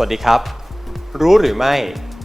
สวัสดีครับ รู้หรือไม่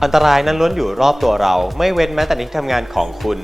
อันตรายนั้นล้วนอยู่รอบตัวเรา ไม่เว้นแม้แต่ในที่ทำงานของคุณ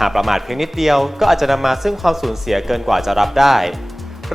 หากประมาทเพียงนิดเดียวก็อาจจะนำมาซึ่งความสูญเสียเกินกว่าจะรับได้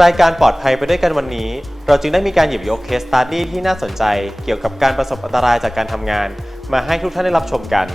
รายการปลอดภัยไปด้วยกันวันนี้ เราจึงได้มีการหยิบยกเคสตัดดี้ที่น่าสนใจ เกี่ยวกับการประสบอันตรายจากการทำงาน มาให้ทุกท่านได้รับชมกัน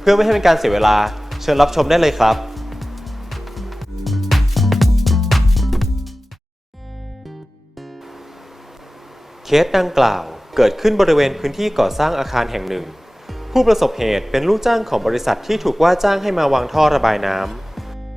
เพื่อไม่ให้เป็นการเสียเวลา เชิญรับชมได้เลยครับ เคสดังกล่าว เกิดขึ้นบริเวณพื้นที่ก่อสร้างอาคารแห่งหนึ่ง ผู้ประสบเหตุเป็นลูกจ้างของบริษัทที่ถูกว่าจ้างให้มาวางท่อระบายน้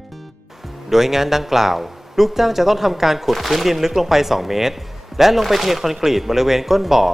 ำโดยงานดังกล่าว ลูกจ้างจะต้องทำการขุดพื้นดินลึกลงไป 2 เมตร และลงไปเทคอนกรีตบริเวณก้นบ่อ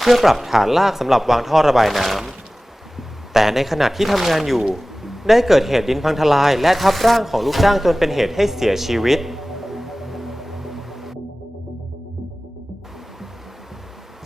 เพื่อปรับฐานลากสำหรับวางท่อระบายน้ำแต่ในขณะที่ทำงานอยู่ ได้เกิดเหตุดินพังทลาย และทับร่างของลูกจ้างจนเป็นเหตุให้เสียชีวิต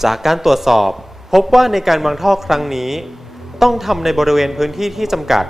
จากการตรวจสอบ พบว่าในการวางท่อครั้งนี้ ต้องทำในบริเวณพื้นที่ที่จำกัด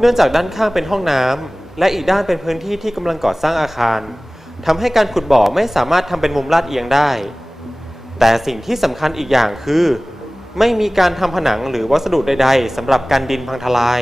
เนื่องจากด้านข้างเป็นห้องน้ำและอีกด้านเป็นพื้นที่ที่กำลังก่อสร้างอาคารทำให้การขุดบ่อไม่สามารถทำเป็นมุมลาดเอียงได้ แต่สิ่งที่สำคัญอีกอย่างคือ ไม่มีการทำผนังหรือวัสดุใด ๆสำหรับการดินพังทลาย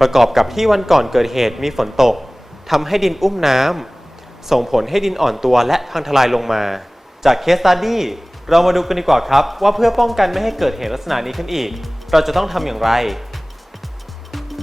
ประกอบกับที่วันก่อนเกิดเหตุมีฝนตกทำให้ดินอุ้มน้ำส่งผลให้ดินอ่อนตัวและพังทลายลงมา จากเคสตัดดี้ เรามาดูกันดีกว่าครับ ว่าเพื่อป้องกันไม่ให้เกิดเหตุลักษณะนี้ขึ้นอีก เราจะต้องทำอย่างไร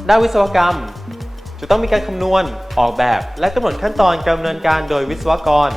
ด้านวิศวกรรม จะต้องมีการคำนวณ ออกแบบ และกำหนดขั้นตอนการดำเนินการโดยวิศวกร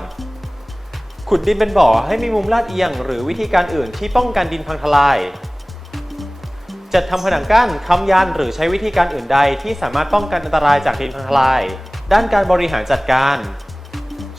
ขุดดินเป็นบ่อให้มีมุมลาดเอียง หรือวิธีการอื่นที่ป้องกันดินพังทลาย จัดทำผนังกั้นค้ำยันหรือใช้วิธีการอื่นใดที่สามารถป้องกันอันตรายจากดินพังทลาย ด้านการบริหารจัดการ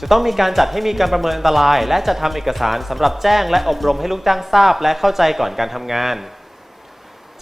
จะต้องมีการจัดให้มีการประเมินอันตราย และจะทำเอกสารสำหรับแจ้งและอบรมให้ลูกจ้างทราบ และเข้าใจก่อนการทำงาน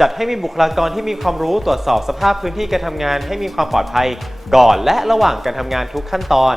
จัดให้มีบุคลากรที่มีความรู้ตรวจสอบสภาพพื้นที่การทำงาน ให้มีความปลอดภัยก่อนและระหว่างการทำงานทุกขั้นตอน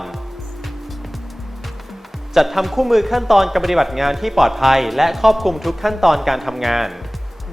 จัดทำคู่มือขั้นตอนการปฏิบัติงานที่ปลอดภัย และครอบคลุมทุกขั้นตอนการทำงาน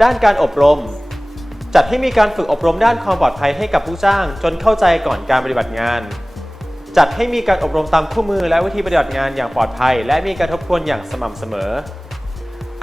ด้านการอบรม จัดให้มีการฝึกอบรมด้านความปลอดภัยให้กับผู้จ้าง จนเข้าใจก่อนการปฏิบัติงาน จัดให้มีการอบรมตามคู่มือและวิธีปฏิบัติงานอย่างปลอดภัย และมีการทบทวนอย่างสม่ำเสมอ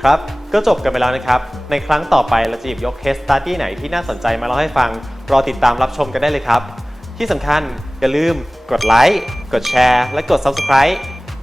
ครับ ก็จบกันไปแล้วนะครับ ในครั้งต่อไปเราจะหยิบยกเคสตัดดี้ไหนที่น่าสนใจมาเล่าให้ฟัง รอติดตามรับชมกันได้เลยครับ ที่สำคัญอย่าลืมกดไลค์กดแชร์และกด Subscribe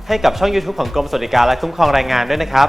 ให้กับช่อง YouTube ของกรมสวัสดิการและคุ้มครองแรงงานด้วยนะครับ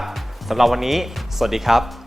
สำหรับวันนี้ สวัสดีครับ